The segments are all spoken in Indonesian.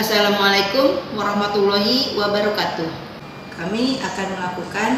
Assalamualaikum warahmatullahi wabarakatuh. Kami akan melakukan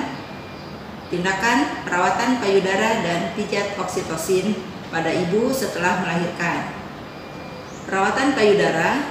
tindakan perawatan payudara dan pijat oksitosin pada ibu setelah melahirkan. Perawatan payudara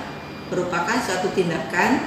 merupakan suatu tindakan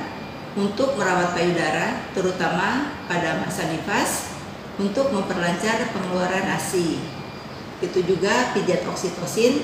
untuk merawat payudara terutama pada masa nifas untuk memperlancar pengeluaran ASI. Itu juga pijat oksitosin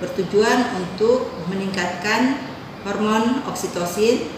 bertujuan untuk meningkatkan hormon oksitosin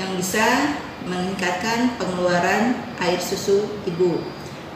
yang bisa meningkatkan pengeluaran air susu ibu.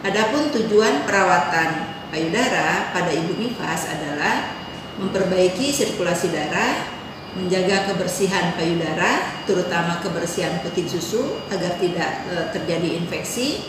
Adapun tujuan perawatan payudara pada ibu nifas adalah memperbaiki sirkulasi darah, menjaga kebersihan payudara, terutama kebersihan puting susu agar tidak e, terjadi infeksi.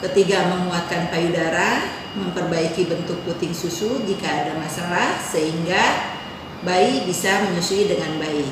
Ketiga, menguatkan payudara, memperbaiki bentuk puting susu jika ada masalah sehingga bayi bisa menyusui dengan baik.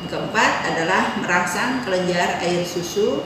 Yang keempat adalah merangsang kelenjar air susu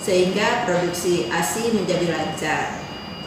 sehingga produksi ASI menjadi lancar.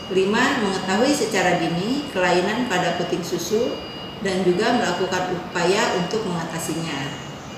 Kelima, mengetahui secara dini kelainan pada puting susu dan juga melakukan upaya untuk mengatasinya.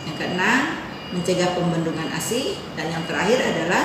Yang keenam, mencegah pembendungan ASI dan yang terakhir adalah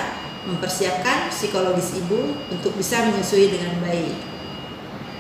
mempersiapkan psikologis ibu untuk bisa menyusui dengan baik.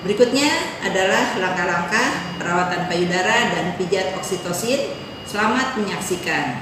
Berikutnya adalah langkah-langkah perawatan payudara dan pijat oksitosin. Selamat menyaksikan.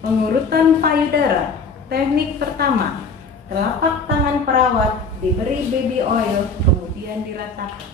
Pengurutan payudara. Teknik pertama, telapak tangan perawat diberi baby oil kemudian diratakan.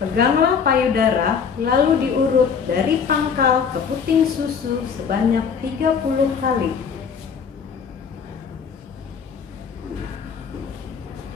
Peganglah payudara, lalu diurut dari pangkal ke puting susu sebanyak 30 kali.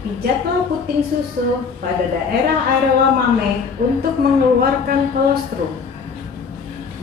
Pijatlah puting susu pada daerah arewa mame untuk mengeluarkan kolostrum.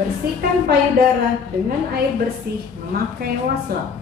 Bersihkan payudara dengan air bersih memakai waslap.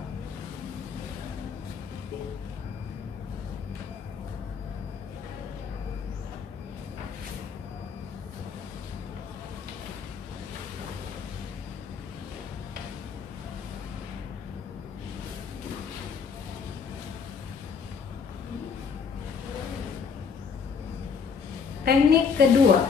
Teknik kedua,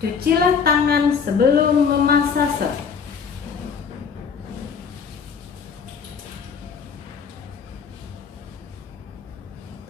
cucilah tangan sebelum memasase.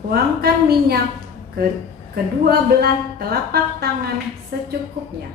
Tuangkan minyak ke kedua belah telapak tangan secukupnya.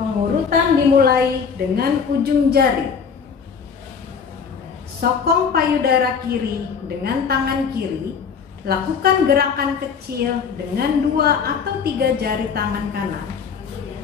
Pengurutan dimulai dengan ujung jari. Sokong payudara kiri dengan tangan kiri. Lakukan gerakan kecil dengan dua atau tiga jari tangan kanan.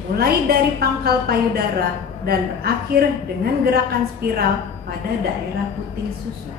Mulai dari pangkal payudara dan berakhir dengan gerakan spiral pada daerah puting susu.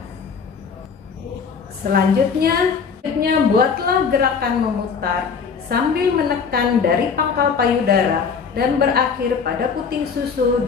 Selanjutnya, selanjutnya buatlah gerakan memutar sambil menekan dari pangkal payudara dan berakhir pada puting susu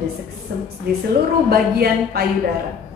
di seluruh bagian payudara.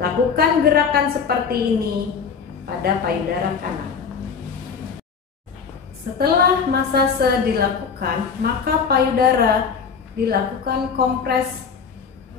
Lakukan gerakan seperti ini pada payudara kanan. Setelah masase dilakukan, maka payudara dilakukan kompres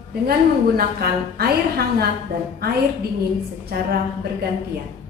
dengan menggunakan air hangat dan air dingin secara bergantian.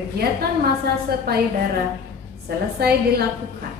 kegiatan masa sepayudara selesai dilakukan.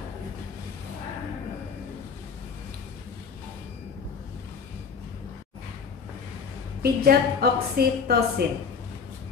Pijat oksitosin.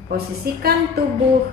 Posisikan tubuh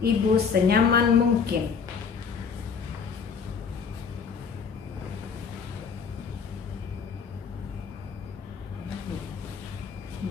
ibu senyaman mungkin.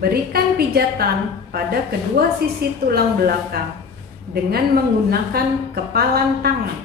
Berikan pijatan pada kedua sisi tulang belakang dengan menggunakan kepalan tangan.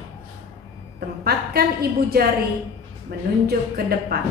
Tempatkan ibu jari menunjuk ke depan.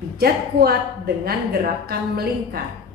Pijat kuat dengan gerakan melingkar.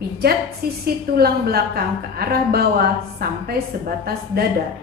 Pijat sisi tulang belakang ke arah bawah sampai sebatas dada.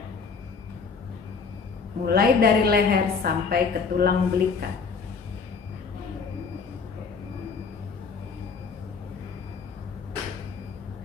Mulai dari leher sampai ke tulang belikat.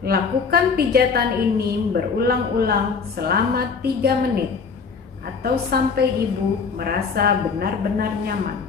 Lakukan pijatan ini berulang-ulang selama 3 menit atau sampai ibu merasa benar-benar nyaman.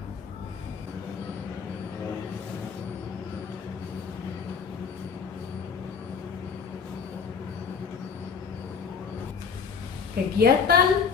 Kegiatan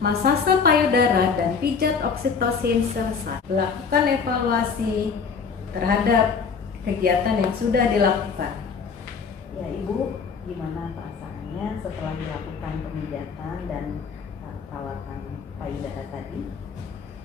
masasa payudara dan pijat oksitosin selesai. Lakukan evaluasi terhadap kegiatan yang sudah dilakukan. Gimana perasaannya setelah dilakukan pemijatan dan uh, perawatan payudara tadi?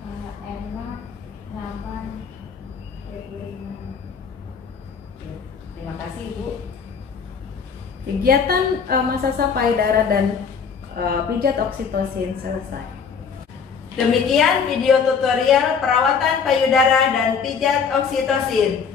uh, enak, nyaman, ringan. Ya, terima kasih Ibu. Kegiatan uh, masasa payudara dan uh, pijat oksitosin selesai. Demikian video tutorial perawatan payudara dan pijat oksitosin.